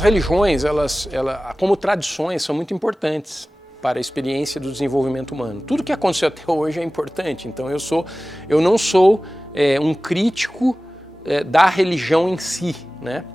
as religiões, elas, ela, como tradições, são muito importantes para a experiência do desenvolvimento humano. Tudo que aconteceu até hoje é importante. Então eu sou, eu não sou é, um crítico é, da religião em si, né?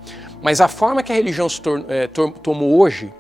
Mas a forma que a religião se tor é, tomou hoje,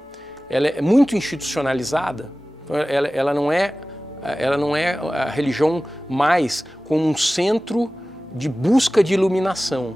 ela é muito institucionalizada. Ela, ela, não é, ela não é a religião mais como um centro de busca de iluminação,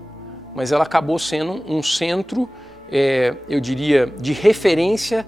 mas ela acabou sendo um centro, é, eu diria, de referência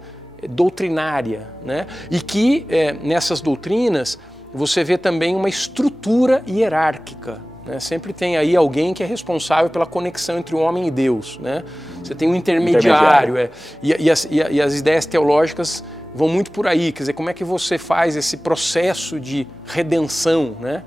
doutrinária, né? E que é, nessas doutrinas você vê também uma estrutura hierárquica. Né? Sempre tem aí alguém que é responsável pela conexão entre o homem e Deus. Né? Você tem um intermediário, intermediário. É, e, e, as, e, e as ideias teológicas vão muito por aí. Quer dizer, como é que você faz esse processo de redenção, né?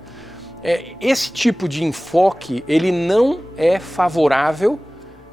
É, esse tipo de enfoque ele não é favorável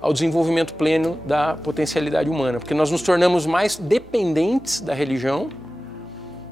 ao desenvolvimento pleno da potencialidade humana, porque nós nos tornamos mais dependentes da religião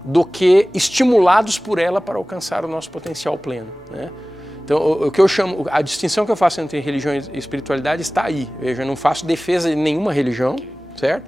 do que estimulados por ela para alcançar o nosso potencial pleno. Né? Então, o, que eu chamo, a distinção que eu faço entre religião e espiritualidade está aí. Veja, eu não faço defesa de nenhuma religião, certo?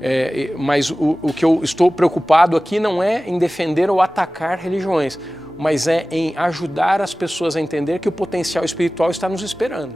É, mas o, o que eu estou preocupado aqui não é em defender ou atacar religiões mas é em ajudar as pessoas a entender que o potencial espiritual está nos esperando.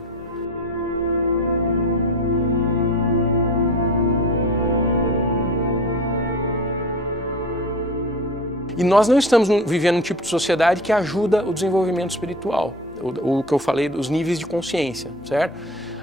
E nós não estamos vivendo um tipo de sociedade que ajuda o desenvolvimento espiritual, o, que eu falei dos níveis de consciência, certo?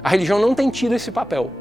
A religião não tem tido esse papel.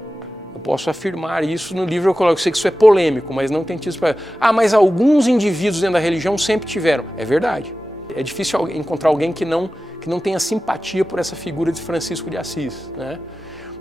Eu posso afirmar isso no livro, eu coloco, sei que isso é polêmico, mas não tem tido esse papel. Ah, mas alguns indivíduos dentro da religião sempre tiveram. É verdade. É difícil encontrar alguém que não, que não tenha simpatia por essa figura de Francisco de Assis. Né?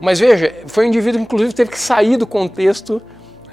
Mas veja, foi um indivíduo que inclusive teve que sair do contexto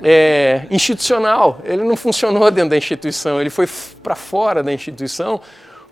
é, institucional. Ele não funcionou dentro da instituição, ele foi para fora da instituição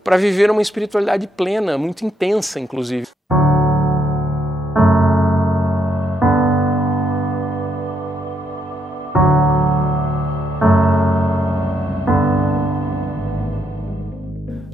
para viver uma espiritualidade plena, muito intensa, inclusive.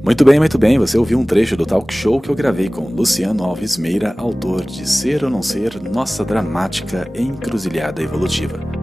Muito bem, muito bem. Você ouviu um trecho do talk show que eu gravei com Luciano Alves Meira, autor de Ser ou Não Ser, Nossa Dramática Encruzilhada Evolutiva.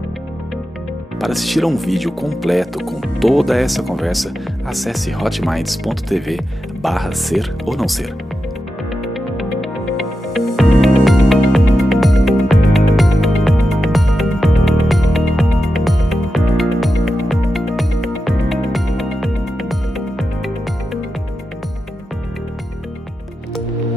Para assistir a um vídeo completo com toda essa conversa, acesse hotminds.tv barra ser ou não ser.